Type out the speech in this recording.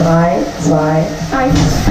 drei, zwei, eins.